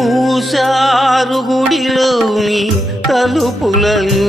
మూసారు గుడిలోని తలుపులను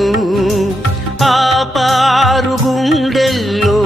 ఆపారు గుండెల్లో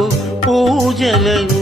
పూజలను.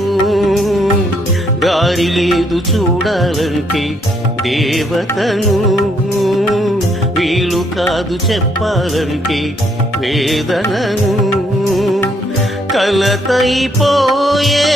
దారి లేదు చూడాలంటే దేవతను వీలు కాదు చెప్పాలంటే వేదనను. కలతైపోయే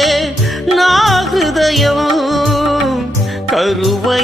నా హృదయం కరువైపోయే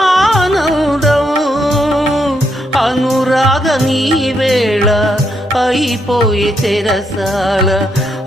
ఆనందం. అనురాగ నీ వేళ అయిపోయే చెరసాల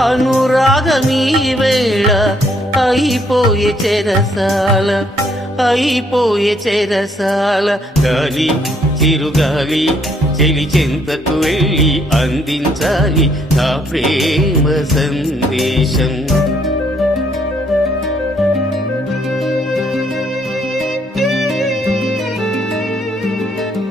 అనురాగ నీ వేళ అయిపోయే చెరసాల అయిపోయే చెరసాల. గాలి చిరుగాలి చెలి చెంతకు వెళ్ళి అందించాలి నా ప్రేమ సందేశం.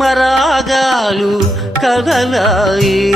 ప్రేమరాగాలు కదలాయి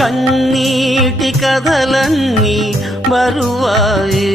కన్నీటి కథలన్నీ బరువాయి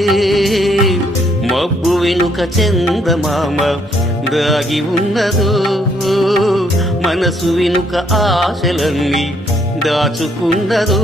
మబ్బు వెనుక చందమామ దాగి ఉన్నదో. మనసు వెనుక ఆశలన్నీ దాచుకున్నదో.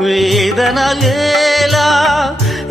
వేదన లేలా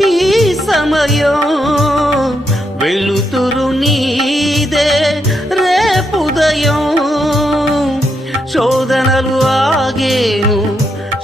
ఈ సమయం వెలుతురు నీ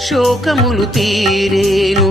శోకములు తీరేను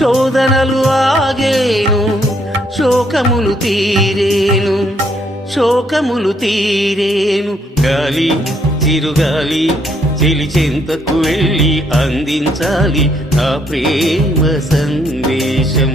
శోధనలు ఆగేను శోకములు తీరేను శోకములు తీరేను. గాలి చిరుగాలి చెలిచెంతకు వెళ్ళి అందించాలి ఆ ప్రేమ సందేశం.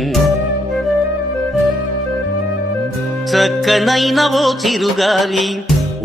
చక్కనైన ఓ చిరుగాలి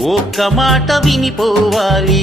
ఒక్క మాట వినిపోవాలి